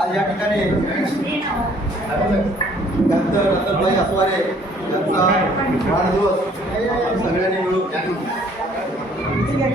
आज या ठिकाणी डॉक्टर रतनभाई असवारे यांचा वाढदिवस सगळ्यांनी मिळून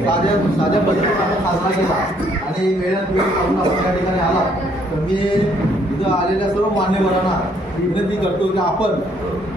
साध्या साध्या पद्धतीने आपण साजरा केला. आणि वेळात वेळ काढून आपण या ठिकाणी आला तर मी इथं आलेल्या सर्व मान्यवरांना विनंती करतो की आपण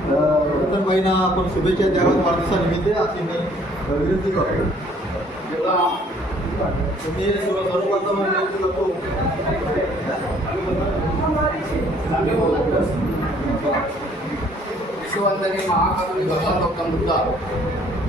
अं, आपण शुभेच्छा द्याव्यात वाढदिवसानिमित्त. अशी मी विनंती करतो. तुला तुम्ही भगवान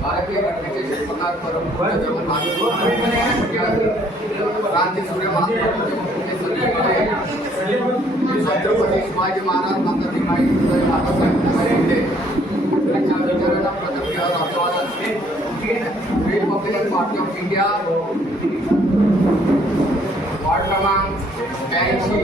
भारतीय घटनेचे शिल्पकार सूर्य महात्मा छत्रपती शिवाजी महाराज इंडिया वार्ड क्रमांक ब्याऐंशी.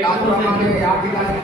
त्याचप्रमाणे या ठिकाणी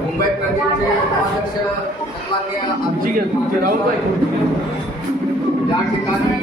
मुंबई प्रदेशचे उपाध्यक्ष सन्माननीय अभिजित या ठिकाणी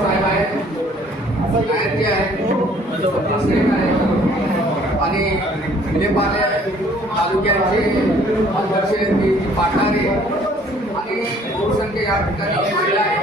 साहेब आहेत आहेत आणि विलेपाले तालुक्याचे अध्यक्ष पाठारे. या ठिकाणी आहे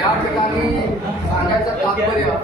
या ठिकाणी सांगायचं तात्पर्य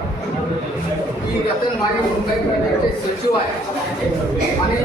की रतनभाई मुंबई प्रदेशचे सचिव आहे आणि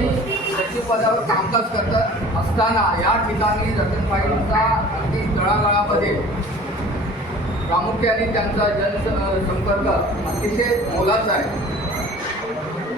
सचिव पदावर कामकाज करत असताना या ठिकाणी रतन रतनभाईंचा अगदी तळागाळामध्ये प्रामुख्याने त्यांचा जनसंपर्क अतिशय मोलाचा आहे.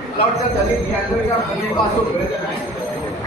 मला वाटतं दलित कॅन्सरच्या भूमीपासून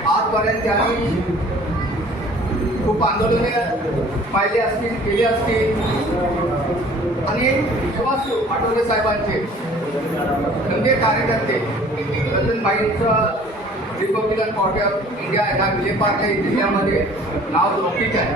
आजपर्यंत त्यांनी खूप आंदोलने पाहिले असतील केली असतील. आणि सुभाष आठवले साहेबांचे. धंदे कार्यकर्ते. रतनबाईंचं रिपब्लिकन पार्टी ऑफ इंडिया ह्या विलेपार्ले जिल्ह्यामध्ये. नाव लौकिक आहे.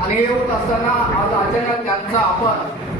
आणि हे होत असताना आज अचानक त्यांचा आपण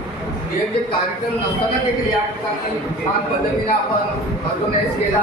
नियोजित कार्यक्रम नसताना देखील या ठिकाणी छान पद्धतीने आपण ऑर्गनाईज केला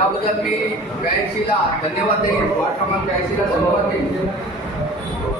त्याबद्दल मी ब्याऐंशीला धन्यवाद देईन. वार्ड क्रमांक ब्याऐंशीला धन्यवाद देईन.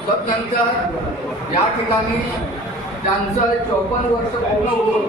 तदनंतर या ठिकाणी त्यांचं चौपन्न वर्ष पूर्ण होऊन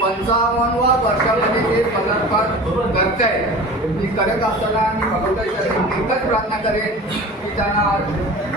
पंचावन्नवा वर्षामध्ये ते पदार्पण करत आहे मी करत असताना मी भगवंताच्या एकच प्रार्थना करेन की त्यांना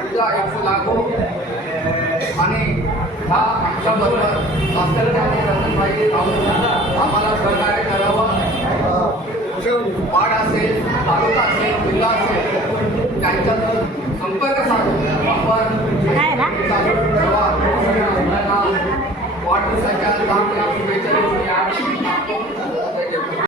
तुझा आयुष्य लागो. आणि हा आमच्याबरोबर सातत्याने रतनभाई